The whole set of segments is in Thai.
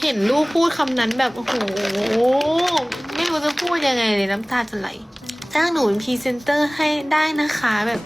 เห็นลูกพูดคำนั้นแบบโอ้โหไม่รู้จะพูดยังไงเลยน้ำตาจะไหลจ้างหนูเป็นพรีเซนเตอร์ให้ได้นะคะแบบ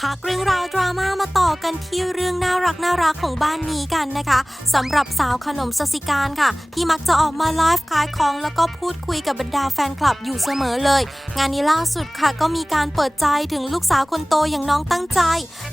พักเรื่องราวดราม่ามาต่อ กันที่เรื่องน่ารักน่ารักของบ้านนี้กันนะคะสำหรับสาวขนมสสิการค่ะ ที่มักจะออกมาไลฟ์ขายของแล้วก็พูดคุยกับบรรดาแฟนคลับอยู่เสมอเลย งานนี้ล่าสุดค่ะ ก็มีการเปิดใจถึงลูกสาวคนโตอย่างน้องตั้งใจ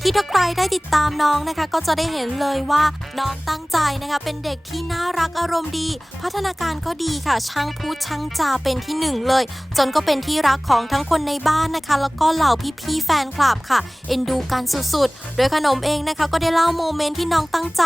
ที่ถ้าใครได้ติดตามน้องนะคะ ก็จะได้เห็นเลยว่าน้องตั้งใจนะคะ เป็นเด็กที่น่ารักอารมณ์ดี พัฒนาการก็ดีค่ะ ช่างพูดช่างจาเป็นที่หนึ่งเลย จนก็เป็นที่รักของทั้งคนในบ้านนะคะ แล้วก็เหล่าพี่ๆแฟนคลับค่ะเอ็นดูกันสุดๆโดยขนมเองนะคะ ก็ได้เล่าโมเมนต์ที่น้องตั้งใจ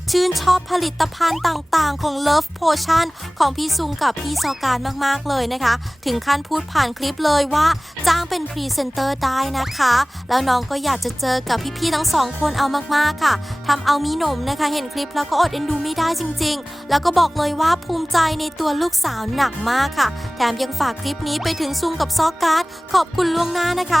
ชื่นชอบผลิตภัณฑ์ต่างๆ ของ Love Potion ของพี่ซุงกับพี่ซอการมากๆเลยนะคะ ถึงขั้นพูดผ่านคลิปเลยว่าจ้างเป็นพรีเซนเตอร์ได้นะคะ แล้วน้องก็อยากจะเจอกับพี่ๆทั้งสองคนเอามากๆค่ะทำเอามีหนมนะคะ เห็นคลิปแล้วก็อดเอ็นดูไม่ได้จริง ๆ แล้วก็บอกเลยว่าภูมิใจในตัวลูกสาวหนักมากค่ะ แถมยังฝากคลิปนี้ไปถึงซุงกับซอกการ์ดขอบคุณล่วงหน้านะคะ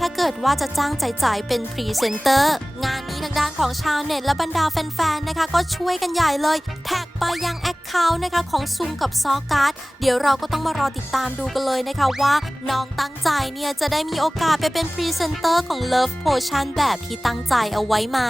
ถ้าเกิดว่าจะจ้างจ่ายเป็นพรีเซนเตอร์งานนี้ทางด้านของชาวเน็ตและบรรดาแฟนๆนะคะ ก็ช่วยกันใหญ่เลย แท็กไปยังแอคเคาท์นะคะของซุงกับซอการ์ดเดี๋ยวเราก็ต้องมารอติดตามดูกันเลยนะคะว่าน้องตั้งใจเนี่ยจะได้มีโอกาสไปเป็นพรีเซนเตอร์ของ Love Potion แบบที่ตั้งใจเอาไว้ไหม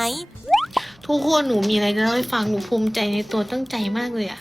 ทุกคนหนูมีอะไรจะเล่าให้ฟังหนูภูมิใจในตัวตั้งใจมากเลยอะ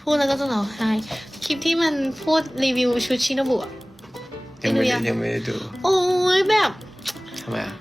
พูดแล้วก็จะร้องไห้คลิปที่มันพูดรีวิวชุดชินบุอะยังไม่ไม่ได้รู้ยังยังไม่ได้ดู โอ้ยแบบทำไมอะ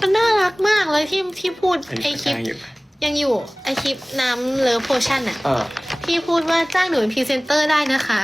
มันน่ารักมากเลยที่ที่พูดอันไอนี้คลิปข้างอยู่ยังอยู่ไอคลิปน้ำเลิฟโพชั่นอะเออที่พูดว่าจ้างหนูเป็นพรีเซนเตอร์ได้นะคะ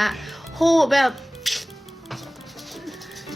โหแบบ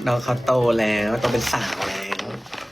น้องเขาโตแล้วโตเป็นสาวแล้ว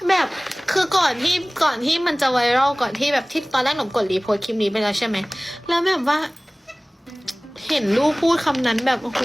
แบบคือก่อนที่ก่อนที่มันจะไวรัลก่อนที่แบบที่ตอนแรกหนูกดรีโพสต์คลิปนี้ไปแล้วใช่ไหมแล้วแบบว่า เห็นลูกพูดคำนั้นแบบโอ้โห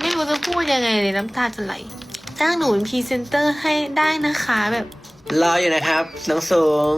ไม่รู้จะพูดยังไงเลยน้ำตาจะไหลจ้างหนูเป็นพรีเซนเตอร์ให้ได้นะคะแบบรออยู่นะครับ น้องซุง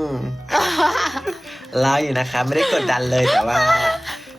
รออยู่นะครับ ไม่ได้กดดันเลยแต่ว่า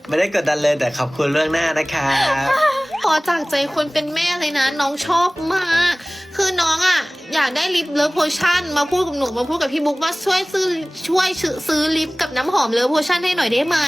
ไม่ได้กดดันเลยแต่ขอบคุณเรื่องหน้านะครับ พอจากใจคนเป็นแม่เลยนะ น้องชอบมาก คือน้องอะ่ะ อยากได้ลิปเลิฟโพชั่นมาพูดกับหนูมาพูดกับพี่บุ๊กว่าช่วยซื้อช่วยซื้อลิปกับน้ำหอมเลิฟโพชั่นให้หน่อยได้ไหม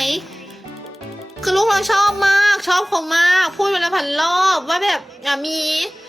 คือลูกเราชอบมาก ชอบเขามาก พูดไปแล้วพันรอบว่าแบบอะมี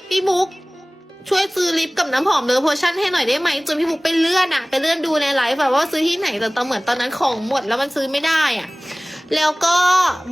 พี่บุ๊กช่วยซื้อลิปกับน้ำหอมเลิฟโพชั่นให้หน่อยได้ไหมจนพี่บุ๊กไปเลื่อนอะไปเลื่อนดูในไลฟ์แบบว่าซื้อที่ไหนแต่ตอนเหมือนตอนนั้นของหมดแล้วมันซื้อไม่ได้อะ แล้วก็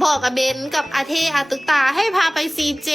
บอกกับเบนกับอาเทอาตึกตาให้พาไปซีเจ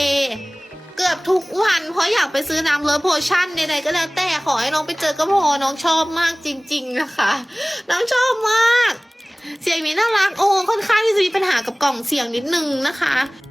เกือบทุกวันเพราะอยากไปซื้อน้ำเลิฟโพชั่นใดๆก็แล้วแต่ขอให้น้องไปเจอก็พอน้องชอบมากจริง ๆนะคะ น้องชอบมาก เสียงมีน่ารักโอ้ค่อนข้างที่จะมีปัญหากับกล่องเสียงนิดนึงนะคะ